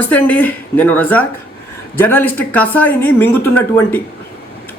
నమస్తే అండి నేను రజాక్. జర్నలిస్ట్ కసాయిని మింగుతున్నటువంటి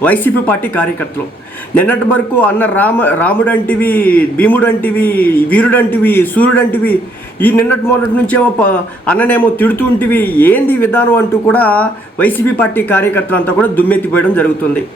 వైసీపీ పార్టీ కార్యకర్తలు. నిన్నటి వరకు అన్న రామ రాముడంటివి భీముడంటివి వీరుడంటివి సూర్యుడంటివి ఈ నిన్నటి మొన్నటి నుంచేమో ప- అన్ననేమో తిడుతుంటివి ఏంది విధానం అంటూ కూడా వైసీపీ పార్టీ కార్యకర్తలంతా కూడా దుమ్మెత్తిపోయడం జరుగుతుంది.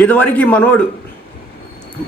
ఇదివరకు మనోడు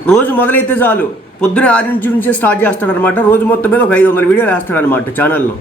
రోజు మొదలైతే చాలు పొద్దున ఆరు నుంచి నుంచే స్టార్ట్ చేస్తాడనమాట రోజు మొత్తం మీద ఒక ఐదు వందల వీడియోలు వేస్తాడనమాట ఛానల్లో.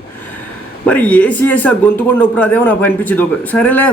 మరి ఏసీ వేసి ఆ గొంతుకుండా నొప్పి నాకు అనిపించింది. ఒక సరేలే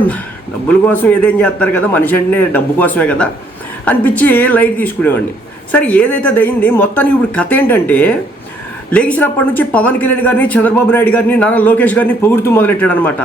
డబ్బుల కోసం ఏదేం చేస్తారు కదా మనిషి అంటే డబ్బు కోసమే కదా అనిపించి లైట్ తీసుకునేవాడిని. సరే ఏదైతే అది అయింది మొత్తానికి ఇప్పుడు కథ ఏంటంటే లేచినప్పటి నుంచి పవన్ కళ్యాణ్ గారిని చంద్రబాబు నాయుడు గారిని నారా లోకేష్ గారిని పొగుడుతూ మొదలెట్టాడు అనమాట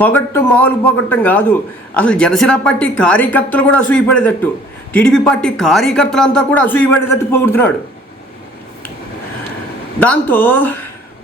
పొగట్టు మామూలు పొగట్టం కాదు. అసలు జనసేన పార్టీ కార్యకర్తలు కూడా అసూయపడేటట్టు టీడీపీ పార్టీ కార్యకర్తలంతా కూడా అసూయపడేటట్టు పొగుడుతున్నాడు. దాంతో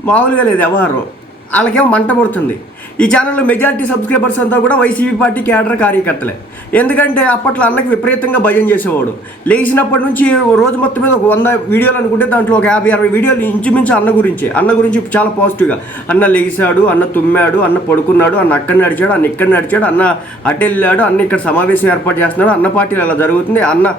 మామూలుగా లేదు వ్యవహారం. వాళ్ళకేమో మంట పడుతుంది. ఈ ఛానల్లో మెజారిటీ సబ్స్క్రైబర్స్ అంతా కూడా వైసీపీ పార్టీ కేడర్ కార్యకర్తలే. ఎందుకంటే అప్పట్లో అన్నకి విపరీతంగా భయం చేసేవాడు. లేచినప్పటి నుంచి రోజు మొత్తం మీద ఒక వంద వీడియోలు అనుకుంటే దాంట్లో ఒక యాభై అరవై వీడియోలు ఇంచుమించు అన్న గురించి. అన్న గురించి చాలా పాజిటివ్గా అన్న లేచాడు అన్న తుమ్మాడు అన్న పడుకున్నాడు అన్న అక్కడ నడిచాడు అన్న ఇక్కడ నడిచాడు అన్న అటు వెళ్ళాడు అన్న ఇక్కడ సమావేశం ఏర్పాటు చేస్తున్నాడు అన్న పార్టీలో ఇలా జరుగుతుంది అన్న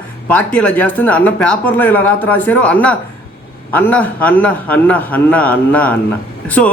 పార్టీ ఇలా చేస్తుంది అన్న పేపర్లో ఇలా రాత రాశారు అన్న అన్న అన్న అన్న అన్న అన్న అన్న. సో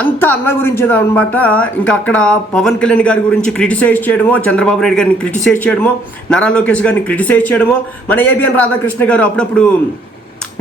అంత అన్న గురించి అనమాట ఇంకా అక్కడ పవన్ కళ్యాణ్ గారి గురించి క్రిటిసైజ్ చేయడమో చంద్రబాబు నాయుడు గారిని క్రిటిసైజ్ చేయడమో నారా లోకేష్ గారిని క్రిటిసైజ్ చేయడమో మన ఏబిఎన్ రాధాకృష్ణ గారు అప్పుడప్పుడు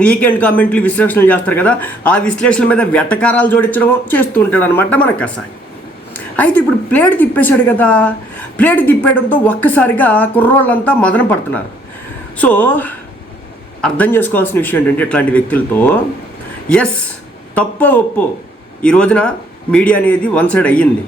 వీకెండ్ కామెంట్లు విశ్లేషణలు చేస్తారు కదా ఆ విశ్లేషణ మీద వెటకారాలు జోడించడమో చేస్తూ ఉంటాడు అనమాట మన కసాయి. అయితే ఇప్పుడు ప్లేట్ తిప్పేశాడు కదా ప్లేట్ తిప్పేయడంతో ఒక్కసారిగా కుర్రోళ్ళంతా మదన పడుతున్నారు. సో అర్థం చేసుకోవాల్సిన విషయం ఏంటంటే ఇట్లాంటి వ్యక్తులతో ఎస్ తప్పో ఒప్పో ఈ రోజున మీడియా అనేది వన్ సైడ్ అయ్యింది.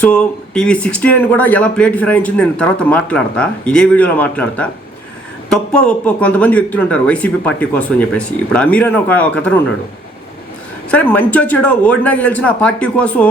సో టీవీ సిక్స్టీన్ కూడా ఎలా ప్లేట్ ఫిరాయించింది నేను తర్వాత మాట్లాడతా. ఇదే వీడియోలో మాట్లాడతా. తప్ప ఒప్పో కొంతమంది వ్యక్తులు ఉంటారు వైసీపీ పార్టీ కోసం అని చెప్పేసి. ఇప్పుడు అమీర్ అని ఒక ఒక అతను ఉన్నాడు. సరే మంచో చెడో ఓడినా గెలిచిన ఆ పార్టీ కోసం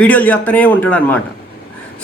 వీడియోలు చేస్తూనే ఉంటాడు అనమాట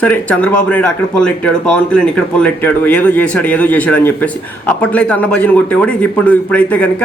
సరే చంద్రబాబు నాయుడు అక్కడ పొల్లెట్టాడు పవన్ కళ్యాణ్ ఇక్కడ పొల్లెట్టాడు ఏదో చేశాడు ఏదో చేశాడు అని చెప్పేసి అప్పట్లో అయితే అన్న భజన కొట్టేవాడు. ఇప్పుడు ఇప్పుడైతే కనుక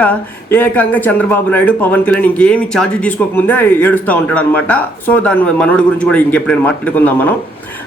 ఏకంగా చంద్రబాబు నాయుడు పవన్ కళ్యాణ్ ఇంకేమి ఛార్జ్ తీసుకోకముందే ఏడుస్తూ ఉంటాడు అనమాట సో దాని మనోడి గురించి కూడా ఇంకెప్పుడైనా మాట్లాడుకుందాం మనం.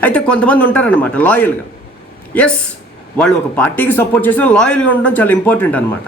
అయితే కొంతమంది ఉంటారనమాట లాయల్గా ఎస్ వాళ్ళు ఒక పార్టీకి సపోర్ట్ చేసిన లాయల్గా ఉండడం చాలా ఇంపార్టెంట్ అనమాట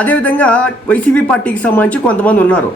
అదేవిధంగా వైసీపీ పార్టీకి సంబంధించి కొంతమంది ఉన్నారు.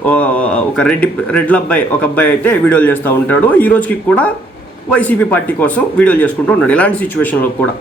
ఒక రెడ్డి రెడ్ల అబ్బాయి ఒక అబ్బాయి అయితే వీడియోలు చేస్తూ ఉంటాడు. ఈ రోజుకి కూడా వైసీపీ పార్టీ కోసం వీడియోలు చేసుకుంటూ ఉన్నాడు ఇలాంటి సిచ్యువేషన్లో కూడా.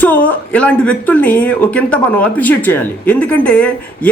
సో ఇలాంటి వ్యక్తుల్ని ఒకంత మనం అప్రిషియేట్ చేయాలి. ఎందుకంటే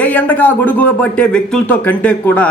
ఏ ఎండగా గొడుగుగా గొడుగు పట్టే వ్యక్తులతో కంటే కూడా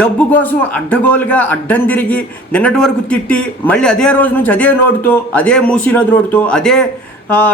డబ్బు కోసం అడ్డగోలుగా అడ్డం తిరిగి నిన్నటి వరకు తిట్టి మళ్ళీ అదే రోజు నుంచి అదే నోటుతో అదే మూసీ నది నోటుతో అదే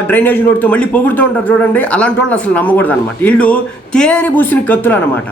డ్రైనేజ్ నోటుతో మళ్ళీ పొగుడుతూ ఉంటారు చూడండి అలాంటి వాళ్ళు అసలు నమ్మకూడదు అనమాట వీళ్ళు తేనె పూసిన కత్తులు అనమాట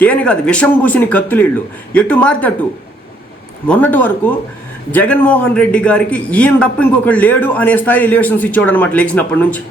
తేనె కాదు విషం పూసిన కత్తులు వీళ్ళు. ఎటు మారితే అటు. మొన్నటి వరకు జగన్మోహన్ రెడ్డి గారికి ఈయన తప్ప ఇంకొకడు లేడు అనే స్థాయి ఎలివేషన్స్ ఇచ్చేవాడు అనమాట లేచినప్పటి నుంచి.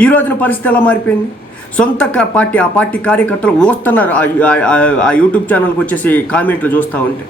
ఈ రోజున పరిస్థితి ఎలా మారిపోయింది? సొంత పార్టీ ఆ పార్టీ కార్యకర్తలు ఓస్తున్నారు. ఆ- యూట్యూబ్ ఛానల్కి వచ్చేసి కామెంట్లు చూస్తూ ఉంటే.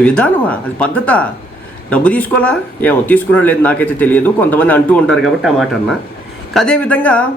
విధానమా? అది పద్ధత? డబ్బు తీసుకోవాలా? ఏమో తీసుకున్నా లేదు నాకైతే తెలియదు. కొంతమంది అంటూ ఉంటారు కాబట్టి ఆ మాట అన్న. అదేవిధంగా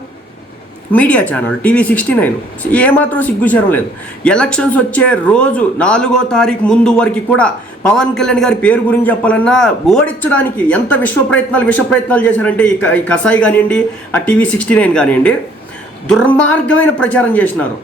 media channel TV sixty nine. ఏమాత్రం సిగ్గుచేరం లేదు. ఎలక్షన్స్ వచ్చే రోజు నాలుగో తారీఖు ముందు వరకు కూడా పవన్ కళ్యాణ్ గారి పేరు గురించి చెప్పాలన్నా ఓడించడానికి ఎంత విశ్వ ప్రయత్నాలు విశ్వ ప్రయత్నాలు చేశారంటే ఈ ఈ కసాయి కానివ్వండి ఆ టీవీ సిక్స్టీ నైన్ కానివ్వండి దుర్మార్గమైన ప్రచారం చేసినారు.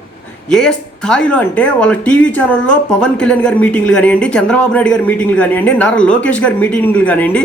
ఏ స్థాయిలో అంటే వాళ్ళ టీవీ ఛానల్లో పవన్ కళ్యాణ్ గారి మీటింగ్లు కానివ్వండి చంద్రబాబు నాయుడు గారి మీటింగ్లు కానివ్వండి నారా లోకేష్ గారి మీటింగ్లు కానివ్వండి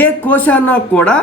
ఏ కోశాన్నా కూడా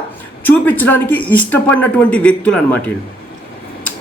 చూపించడానికి ఇష్టపడినటువంటి వ్యక్తులు అనమాట వీళ్ళు.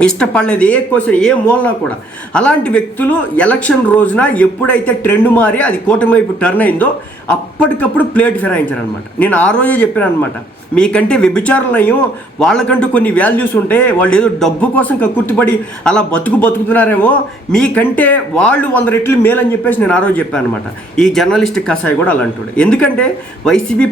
ఇష్టపడలేదు ఏ క్వశ్చన్ ఏ మూలన కూడా. అలాంటి వ్యక్తులు ఎలక్షన్ రోజున ఎప్పుడైతే ట్రెండ్ మారి అది కూటమి వైపు టర్న్ అయిందో అప్పటికప్పుడు ప్లేట్ ఫిరాయించారనమాట నేను ఆ రోజే చెప్పాను అనమాట మీకంటే వ్యభిచారులయ్యం వాళ్ళకంటూ కొన్ని వాల్యూస్ ఉంటే వాళ్ళు ఏదో డబ్బు కోసం కక్కుర్తిపడి అలా బతుకు బతుకుతున్నారేమో మీకంటే వాళ్ళు వంద రెట్లు మేలని చెప్పేసి నేను ఆ రోజు చెప్పాను అనమాట ఈ జర్నలిస్ట్ కసాయి కూడా అలాంటి ఎందుకంటే వైసీపీ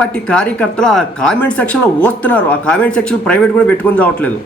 పార్టీ కార్యకర్తలు ఆ కామెంట్ సెక్షన్లో ఓస్తున్నారు. ఆ కామెంట్ సెక్షన్ ప్రైవేట్ కూడా పెట్టుకొని రావట్లేదు.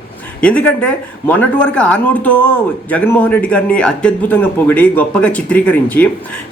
ఎందుకంటే మొన్నటి వరకు ఆ జగన్మోహన్ రెడ్డి గారిని అత్యద్భుతంగా పొగిడి గొప్పగా చిత్రీకరించి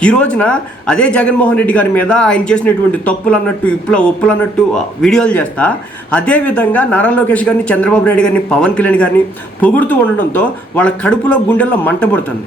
ఈ రోజున అదే జగన్మోహన్ రెడ్డి గారి మీద ఆయన చేసినటువంటి తప్పులు అన్నట్టు ఇప్పుల ఒప్పులు అన్నట్టు వీడియోలు చేస్తా అదే విధంగా నారా లోకేష్ గారిని చంద్రబాబు నాయుడు గారిని పవన్ కళ్యాణ్ గారిని పొగుడుతూ ఉండడంతో వాళ్ళ కడుపులో గుండెల్లో మంట పడుతుంది.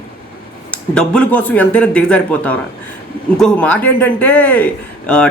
డబ్బుల కోసం ఎంతైనా దిగజారిపోతారా? ఇంకొక మాట ఏంటంటే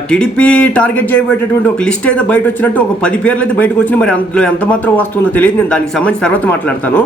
టీడీపీ టార్గెట్ చేయబోయేటటువంటి ఒక లిస్ట్ అయితే బయట వచ్చినట్టు ఒక పది పేర్లు అయితే బయటకు వచ్చినాయి. మరి అందులో ఎంత మాత్రం వస్తుందో తెలియదు. నేను దానికి సంబంధించి తర్వాత మాట్లాడతాను.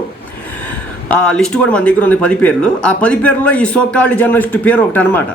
ఆ లిస్ట్ కూడా మన దగ్గర ఉంది పది పేర్లు. ఆ పది పేర్లలో ఈ సోకాళ్ళు జర్నలిస్ట్ పేరు ఒకటి అనమాట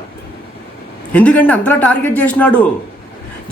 ఎందుకంటే అంతలా టార్గెట్ చేసినాడు.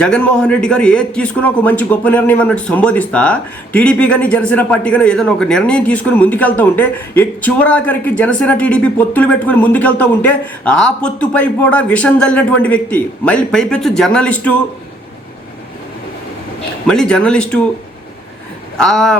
జగన్మోహన్ రెడ్డి గారు ఏది తీసుకున్నా ఒక మంచి గొప్ప నిర్ణయం అన్నట్టు సంబోధిస్తా. టీడీపీ కానీ జనసేన పార్టీ కానీ ఏదైనా ఒక నిర్ణయం తీసుకుని ముందుకెళ్తూ ఉంటే చివరాఖరికి జనసేన టీడీపీ పొత్తులు పెట్టుకుని ముందుకెళ్తూ ఉంటే ఆ పొత్తుపై కూడా విషం జల్లినటువంటి వ్యక్తి మళ్ళీ పైపెచ్చు జర్నలిస్టు. మళ్ళీ జర్నలిస్టు.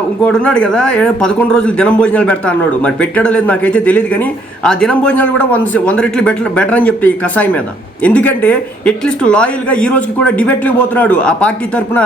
ఇంకోటి ఉన్నాడు కదా పదకొండు రోజులు దినం భోజనాలు పెడతా అన్నాడు. మరి పెట్టాడో లేదు నాకైతే తెలియదు కానీ ఆ దినం భోజనాలు కూడా వంద వంద రెట్లు బెటర్ బెటర్ అని చెప్తే ఈ కషాయం మీద. ఎందుకంటే ఎట్లీస్ట్ లాయల్గా ఈ రోజుకి కూడా డిబేట్లకు పోతున్నాడు ఆ పార్టీ తరఫున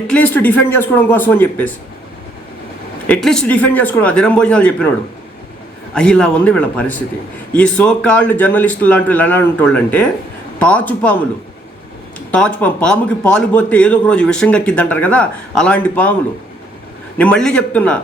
ఎట్లీస్ట్ డిఫెండ్ చేసుకోవడం కోసం అని చెప్పేసి. ఎట్లీస్ట్ డిఫెండ్ చేసుకోవడం ఆ దినం భోజనాలు చెప్పినాడు. అయ్యి ఇలా ఉంది వీళ్ళ పరిస్థితి. ఈ సోకాళ్ళు జర్నలిస్టులు లాంటి వాళ్ళు ఎలా తాచుపాములు తాచుపాము పాముకి పాలు పోతే ఏదో ఒక రోజు విషం కక్కిద్ది కదా అలాంటి పాములు. నేను మళ్ళీ చెప్తున్నా.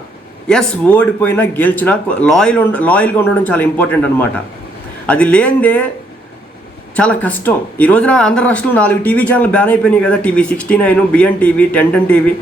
ఎస్ ఓడిపోయినా గెలిచినా లాయల్ ఉండ లాయల్గా ఉండడం చాలా ఇంపార్టెంట్ అనమాట అది లేనిదే చాలా కష్టం. ఈ రోజున ఆంధ్ర రాష్ట్రంలో నాలుగు టీవీ ఛానల్ బ్యాన్ అయిపోయినాయి కదా. TV sixty nine BN TV ten ten TV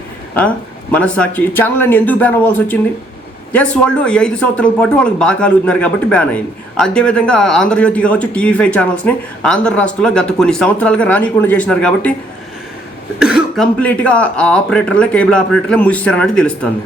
మనస్సాక్షి ఈ ఛానల్ అని ఎందుకు బ్యాన్ అవ్వాల్సి వచ్చింది? ఎస్ వాళ్ళు ఐదు సంవత్సరాల పాటు వాళ్ళకి బాగా కలుగుతున్నారు కాబట్టి బ్యాన్ అయింది. అదేవిధంగా ఆంధ్రజ్యోతి కావచ్చు టీవీ ఫైవ్ ఛానల్స్ని ఆంధ్ర రాష్ట్రంలో గత కొన్ని సంవత్సరాలుగా రానియకుండా చేసినారు కాబట్టి కంప్లీట్గా ఆ ఆపరేటర్లే కేబుల్ ఆపరేటర్లే మూసేశారన్నట్టు తెలుస్తుంది.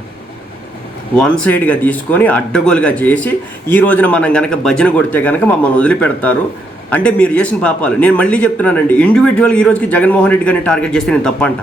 వన్ సైడ్గా తీసుకొని అడ్డగోలుగా చేసి ఈ రోజున మనం కనుక భజన కొడితే కనుక మమ్మల్ని వదిలిపెడతారు. అంటే మీరు చేసిన పాపాలు. నేను మళ్ళీ చెప్తున్నానండి ఇండివిజువల్గా ఈ రోజుకి జగన్మోహన్ రెడ్డి గారిని టార్గెట్ చేస్తే నేను తప్పంట.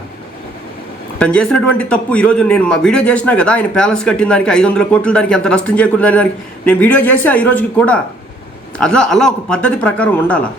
తను చేసినటువంటి తప్పు ఈరోజు నేను మా వీడియో చేసినా కదా ఆయన ప్యాలెస్ కట్టిన దానికి ఐదు వందల కోట్ల దానికి ఎంత నష్టం చేయకూడదు దానికి నేను వీడియో చేసి ఈ రోజుకి కూడా. అలా అలా ఒక పద్ధతి ప్రకారం ఉండాలా?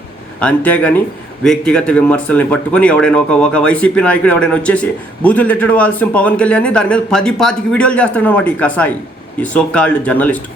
అంతేగాని వ్యక్తిగత విమర్శల్ని పట్టుకొని ఎవడైనా ఒక ఒక వైసీపీ నాయకుడు ఎవడైనా వచ్చేసి బూతులు తిట్టడం వాల్సిన పవన్ కళ్యాణ్ దాని మీద పది పాతిక వీడియోలు చేస్తాడనమాట ఈ కసాయి ఈ సోకాల్డ్ జర్నలిస్ట్.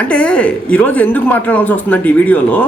అంటే ఈరోజు ఎందుకు మాట్లాడాల్సి వస్తుందంటే ఈ వీడియోలో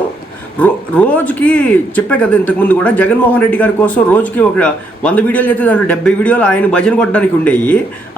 రో రోజుకి చెప్పే కదా ఇంతకుముందు కూడా జగన్మోహన్ రెడ్డి గారి కోసం రోజుకి ఒక వంద వీడియోలు చేస్తే దాంట్లో డెబ్బై వీడియోలు ఆయన భజన కొట్టడానికి ఉండేవి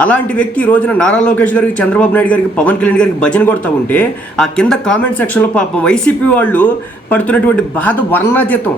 అలాంటి వ్యక్తి ఈ రోజున నారా లోకేష్ గారికి చంద్రబాబు నాయుడు గారికి పవన్ కళ్యాణ్ గారికి భజన కొడతా ఉంటే ఆ కింద కామెంట్ సెక్షన్లో పాప వైసీపీ వాళ్ళు పడుతున్నటువంటి బాధ వర్ణాతీతం.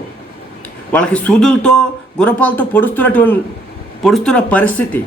వాళ్ళకి సూదులతో గుణపాలతో పొడుస్తున్నటువంటి పొడుస్తున్న పరిస్థితి.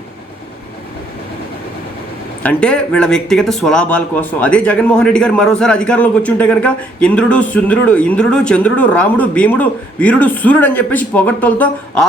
అంటే వీళ్ళ వ్యక్తిగత స్వలాభాల కోసం. అదే జగన్మోహన్ రెడ్డి గారు మరోసారి అధికారంలోకి వచ్చి ఉంటే కనుక ఇంద్రుడు సుందరుడు ఇంద్రుడు చంద్రుడు రాముడు భీముడు వీరుడు సూర్యుడు అని చెప్పేసి పొగట్టలతో ఆ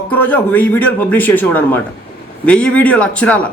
ఒక్కరోజు ఒక వెయ్యి వీడియోలు పబ్లిష్ చేసేవాడు అనమాట వెయ్యి వీడియోలు అక్షరాల.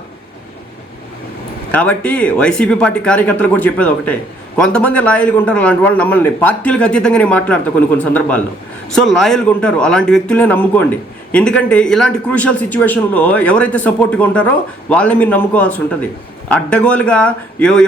కాబట్టి వైసీపీ పార్టీ కార్యకర్తలు కూడా చెప్పేది ఒకటే. కొంతమంది లాయల్గా ఉంటారు అలాంటి వాళ్ళు నమ్మల్ని. పార్టీలకు అతీతంగా నేను మాట్లాడతా కొన్ని కొన్ని సందర్భాల్లో. సో లాయల్గా ఉంటారు అలాంటి వ్యక్తులనే నమ్ముకోండి. ఎందుకంటే ఇలాంటి క్రూషియల్ సిచ్యువేషన్లో ఎవరైతే సపోర్ట్గా ఉంటారో వాళ్ళని మీరు నమ్ముకోవాల్సి ఉంటుంది. అడ్డగోలుగా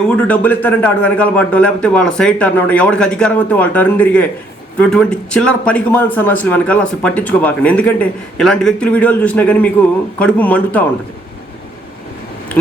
ఎవడు డబ్బులు ఇస్తారంటే ఆడు వెనకాల పడడం లేకపోతే వాళ్ళ సైడ్ టర్న్ అవ్వడం ఎవరికి అధికారం అయితే వాళ్ళ టర్న్ తిరిగే ఇటువంటి చిల్లర పనికిమాల సన్నాసులు వెనకాల అసలు పట్టించుకోబాకండి. ఎందుకంటే ఇలాంటి వ్యక్తుల వీడియోలు చూసినా కానీ మీకు కడుపు మండుతూ ఉంటుంది.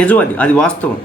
నిజం అది అది వాస్తవం.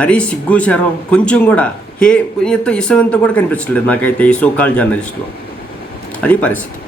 మరీ సిగ్గు శరం కొంచెం కూడా హే ఇంత ఇష్టం ఎంత కూడా కనిపించలేదు నాకైతే ఈ సోకాల్ జర్నలిస్ట్లో. అది పరిస్థితి.